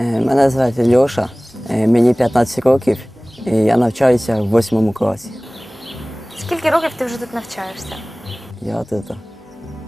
Мене звати Льоша, е, мені 15 років, і я навчаюся в 8 класі. Скільки років ти вже тут навчаєшся? Я тут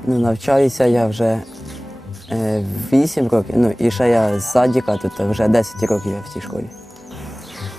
ну, навчаюся я вже е, 8 років, ну і ще я з садика тут вже 10 років я в цій школі.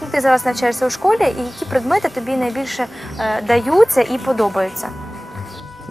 Ну, ти зараз навчаєшся у школі, і які предмети тобі найбільше е, даються і подобаються?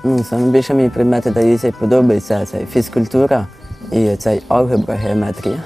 Ну, саме більше мені предмети даються і подобаються це фізкультура і цей алгебра, геометрія.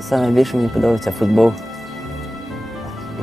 Саме більше мені подобається футбол.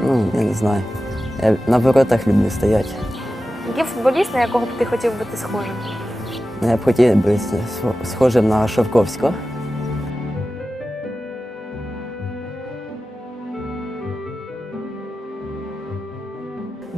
Ну, я не знаю. Я на воротах люблю стояти. Є футболіст, на якого б ти хотів бути схожим? Ну, Я б хотів бути схожим на Шовковського.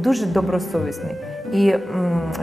дуже добросовісний. І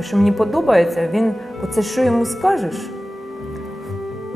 що мені подобається, він оце що йому скажеш,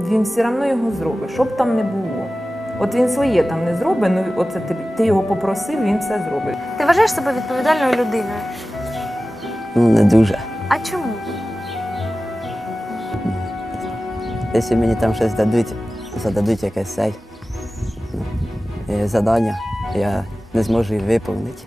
він все одно його зробить, що б там не було. От він своє там не зробить, ну оце ти, ти його попросив, він все зробить. Ти вважаєш себе відповідальною людиною. Ну, не дуже. А чому? Якщо мені там щось дадуть, зададуть якесь цей, е, я не зможу її виповнити,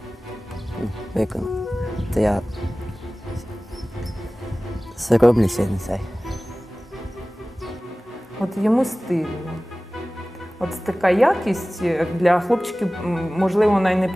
ну, виконати, то я соромлюся на цей. От йому стильно. От така якість для хлопчиків, можливо, вона й.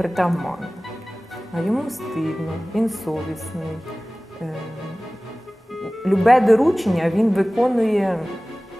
А йому стильно, він совісний. Е, Любе доручення він виконує,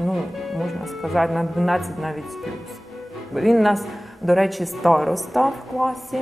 ну, можна сказати, на 12 навіть плюс. Він у нас, до речі, староста в класі,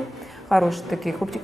хороший такий хлопчик.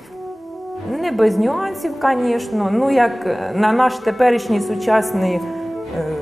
Не без нюансів, звісно. Ну, як е, на наш теперішній сучасний, е,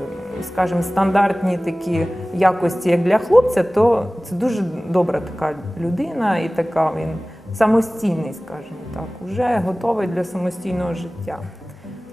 скажімо, стандартні такі якості, як для хлопця, то це дуже добра така людина і така він самостійний, скажімо так, уже готовий для самостійного життя.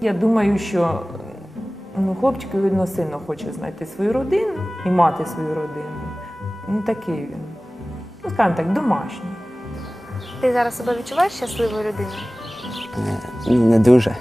Я думаю, що ну, хлопчик, видно, сильно хоче знайти свою родину і мати свою родину. Ну, такий він. Ну, скажімо так, домашній. Ти зараз себе відчуваєш щасливою людиною? Е, ну, Не дуже.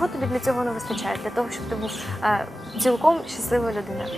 Чого тобі для цього не вистачає? Для того, щоб ти був е, цілком щасливою людиною?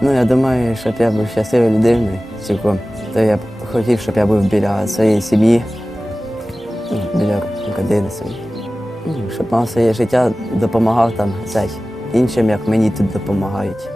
Ну, я думаю, щоб я був щасливою людиною цілком, то я б хотів, щоб я був біля своєї сім'ї, ну, біля родини своєї. Ну, щоб мав своє життя, допомагав там цей, іншим, як мені тут допомагають.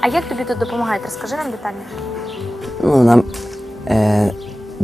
А як тобі тут допомагають? Розкажи нам детальніше. Ну, нам е,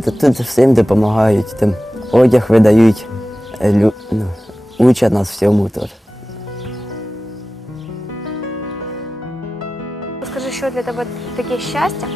тут всім допомагають, там одяг видають, е, лю, ну, учать нас всьому тут. Скажи, що для тебе таке щастя?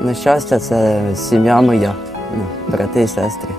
Ну, щастя, це сім'я моя, ну, брати сестри,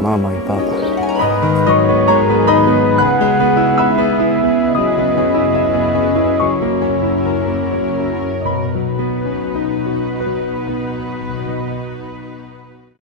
мама і папа.